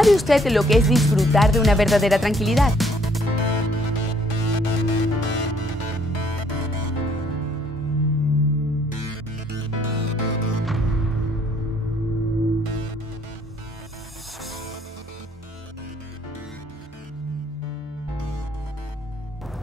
¿Sabe usted lo que es disfrutar de una verdadera tranquilidad?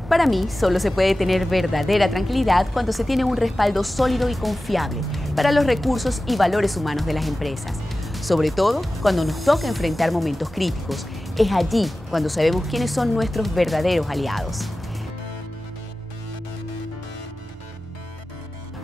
Para mí, solo se puede tener verdadera tranquilidad cuando se tiene un respaldo sólido y confiable para los recursos y valores humanos de las empresas. Sobre todo cuando nos toca enfrentar momentos críticos. Es allí cuando sabemos quiénes son nuestros verdaderos aliados.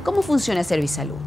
¿Cómo funciona Servisalud?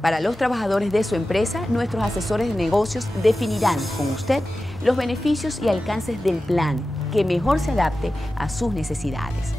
Para los trabajadores de su empresa, nuestros asesores de negocios definirán con usted los beneficios y alcances del plan que mejor se adapte a sus necesidades.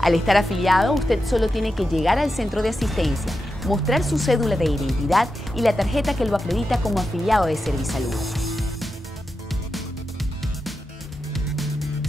Al estar afiliado, usted solo tiene que llegar al centro de asistencia, mostrar su cédula de identidad y la tarjeta que lo acredita como afiliado de Servisalud.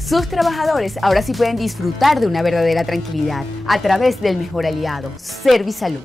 Sus trabajadores ahora sí pueden disfrutar de una verdadera tranquilidad a través del mejor aliado, Servisalud.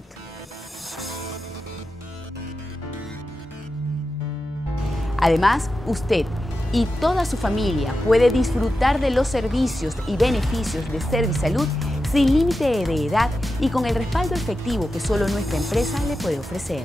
Además, usted y toda su familia puede disfrutar de los servicios y beneficios de Servisalud sin límite de edad y con el respaldo efectivo que solo nuestra empresa le puede ofrecer.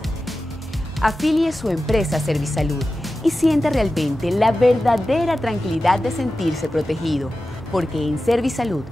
Afilie su empresa a Servisalud y sienta realmente la verdadera tranquilidad de sentirse protegido, porque en Servisalud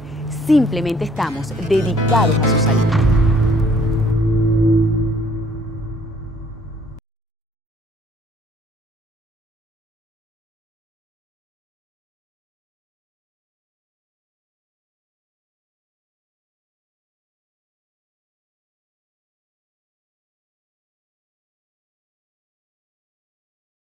simplemente estamos dedicados a su salud.